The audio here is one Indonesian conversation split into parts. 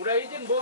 Udah izin, Bu.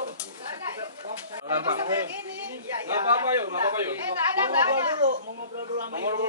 Nggak apa-apa yuk, nggak apa-apa yuk. Eh, nggak ada, nggak ada. Mau ngobrol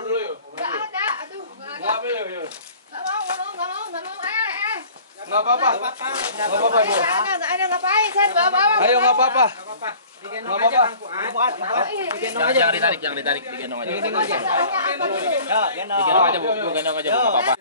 dulu yuk. Nggak ada, aduh, nggak ada. Nggak apa yuk, yuk. Nggak mau, nggak mau, nggak mau, nggak mau. Eh, eh. Nggak apa-apa. Nggak apa-apa, Bu. Nggak ada, nggak ada, ngapain? Saya bawa bawa. Ayo, nggak apa-apa. Nggak apa-apa. Jangan, jangan ditarik, jangan ditarik, digendong aja. Digendong aja, Bu. Bu, gendong aja, Bu, nggak apa-apa.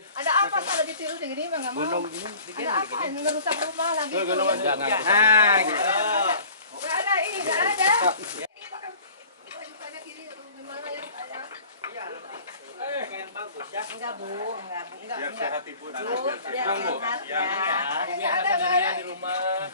Mah nggak mau. Ada apa? Ngerusak rumah lagi. Jangan. Nggak ada, ini nggak ada. Gini, ya? Enggak bu, enggak bu, enggak Biar enggak. sehat ibu. Bu, biar sehat ya. Ada, di rumah.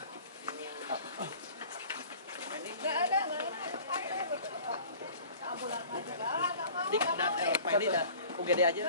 Nggak ada, nggak ada. Ambulan aja, eh. Pak ini UGD aja.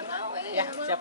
Ya, siap.